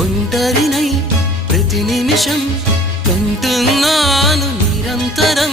ఒంటరినై ప్రతి నిమిషం కంటున్నాను నిరంతరం.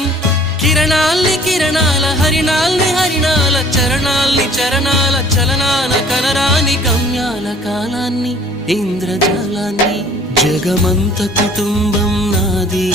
కిరణాల్ని కిరణాల హరిణాల్ని హరిణాల చరణాల్ని చరణాల చలనాల కలరాని గమ్యాల కాలాన్ని ఇంద్రజాలాన్ని జగమంత కుటుంబం నాది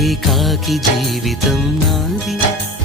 ఏకాకి జీవితం నాది.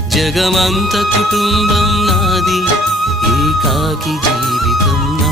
జగమంత కుటుంబం నాది ఏకాకి జీవితం నాది.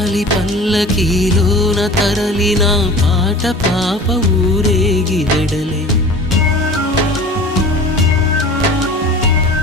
గాలి పల్లకీలోన తరలిన పాట పాప ఊరేగి వెడలే.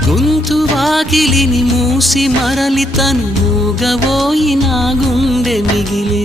గొంతు వాకిలిని మూసి మరలి తను మూగబోయి నా గుండె మిగిలే.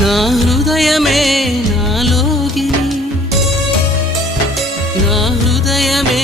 నా హృదయమే నాలోగిని. నా హృదయమే